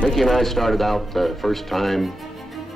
Mickey and I started out the first time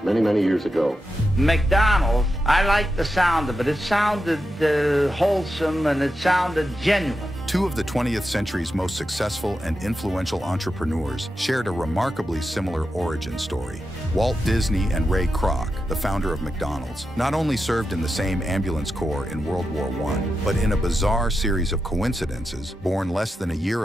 many, many years ago. McDonald's, I liked the sound of it. It sounded uh, wholesome and it sounded genuine. Two of the 20th century's most successful and influential entrepreneurs shared a remarkably similar origin story. Walt Disney and Ray Kroc, the founder of McDonald's, not only served in the same ambulance corps in World War I, but in a bizarre series of coincidences, born less than a year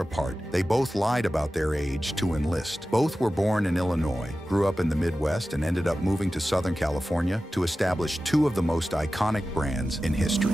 apart, they both lied about their age to enlist. Both were born in Illinois, grew up in the Midwest, and ended up moving to Southern California to establish two of the most iconic brands in history.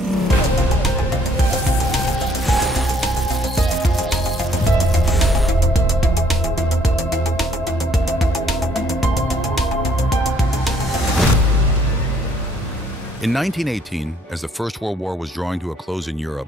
In 1918, as the First World War was drawing to a close in Europe,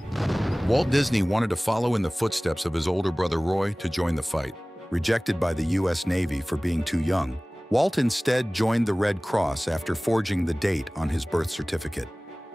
Walt Disney wanted to follow in the footsteps of his older brother Roy to join the fight. Rejected by the U.S. Navy for being too young, Walt instead joined the Red Cross after forging the date on his birth certificate.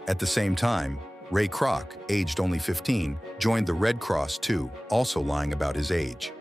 At the same time, Ray Kroc, aged only 15, joined the Red Cross too, also lying about his age.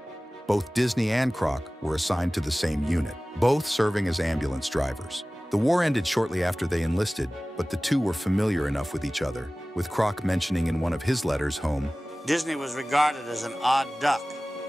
Both Disney and Kroc were assigned to the same unit, both serving as ambulance drivers. The war ended shortly after they enlisted, but the two were familiar enough with each other, with Kroc mentioning in one of his letters home, Disney was regarded as an odd duck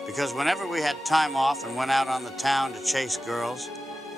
because whenever we had time off and went out on the town to chase girls,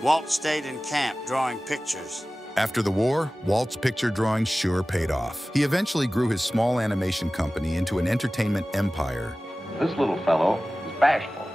Walt stayed in camp drawing pictures. After the war, Walt's picture drawing sure paid off. He eventually grew his small animation company into an entertainment empire. This little fellow is bashful.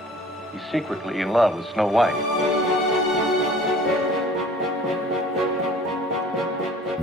He's secretly in love with Snow White.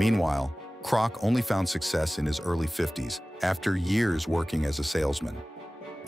Meanwhile, Kroc only found success in his early 50s, after years working as a salesman.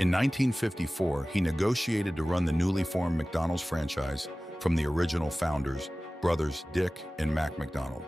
In 1954, he negotiated to run the newly formed McDonald's franchise from the original founders, brothers Dick and Mac McDonald.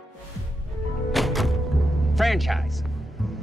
Franchise.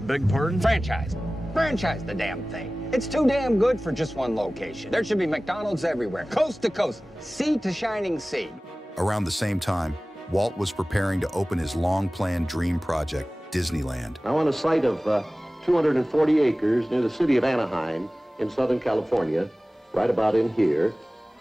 Big pardon? Franchise. Franchise the damn thing. It's too damn good for just one location. There should be McDonald's everywhere, coast to coast, sea to shining sea. Around the same time, Walt was preparing to open his long-planned dream project, Disneyland. Now on a site of uh, 240 acres near the city of Anaheim in Southern California, right about in here,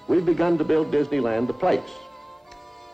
we've begun to build Disneyland the place.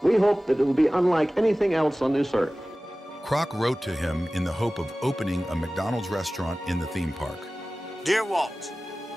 We hope that it will be unlike anything else on this earth. Kroc wrote to him in the hope of opening a McDonald's restaurant in the theme park. Dear Walt,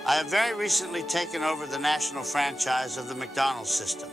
I have very recently taken over the national franchise of the McDonald's system.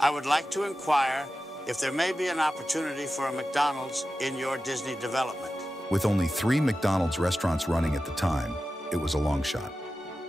I would like to inquire if there may be an opportunity for a McDonald's in your Disney development. With only three McDonald's restaurants running at the time, it was a long shot.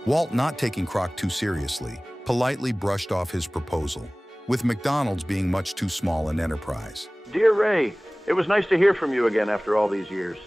Walt, not taking Kroc too seriously, politely brushed off his proposal, with McDonald's being much too small an enterprise. Dear Ray, it was nice to hear from you again after all these years.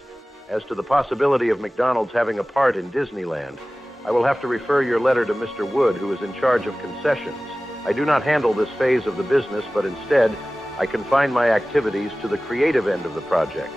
As to the possibility of McDonald's having a part in Disneyland, I will have to refer your letter to Mr. Wood, who is in charge of concessions. I do not handle this phase of the business, but instead I confine my activities to the creative end of the project.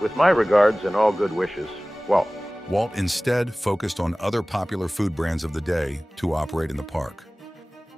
With my regards and all good wishes, Walt. Walt instead focused on other popular food brands of the day to operate in the park.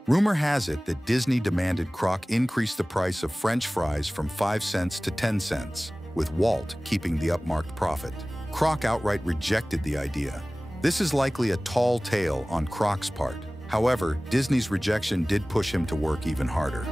Rumor has it that Disney demanded Kroc increase the price of French fries from 5 cents to 10 cents, with Walt keeping the upmarked profit. Kroc outright rejected the idea. This is likely a tall tale on Kroc's part. However, Disney's rejection did push him to work even harder.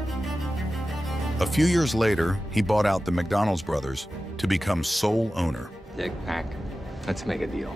A few years later, he bought out the McDonald's brothers to become sole owner. Dick, Mac, let's make a deal.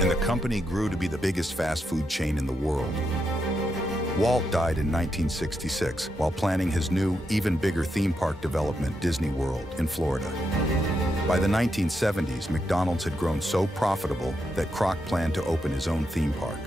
And the company grew to be the biggest fast food chain in the world. Walt died in 1966 while planning his new, even bigger theme park development, Disney World, in Florida. By the 1970s, McDonald's had grown so profitable that Kroc planned to open his own theme park.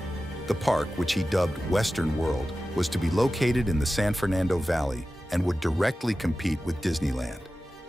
The park, which he dubbed Western World, was to be located in the San Fernando Valley and would directly compete with Disneyland.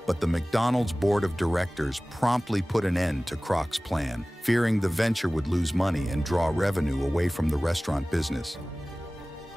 But the McDonald's board of directors promptly put an end to Kroc's plan, fearing the venture would lose money and draw revenue away from the restaurant business.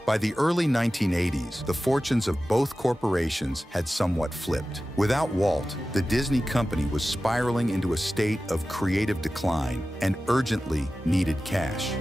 By the early 1980s, the fortunes of both corporations had somewhat flipped. Without Walt, the Disney company was spiraling into a state of creative decline and urgently needed cash.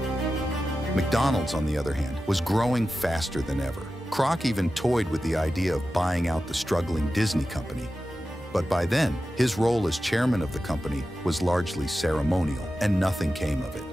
McDonald's, on the other hand, was growing faster than ever. Kroc even toyed with the idea of buying out the struggling Disney company. But by then, his role as chairman of the company was largely ceremonial, and nothing came of it.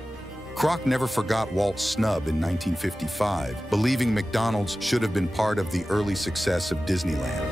Kroc never forgot Walt's snub in 1955, believing McDonald's should have been part of the early success of Disneyland.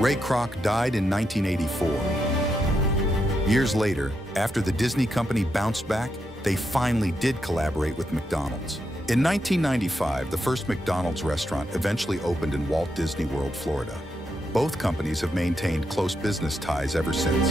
Ray Kroc died in 1984. Years later, after the Disney company bounced back, they finally did collaborate with McDonald's. In 1995, the first McDonald's restaurant eventually opened in Walt Disney World, Florida. Both companies have maintained close business ties ever since.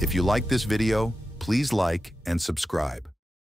If you like this video, please like and subscribe.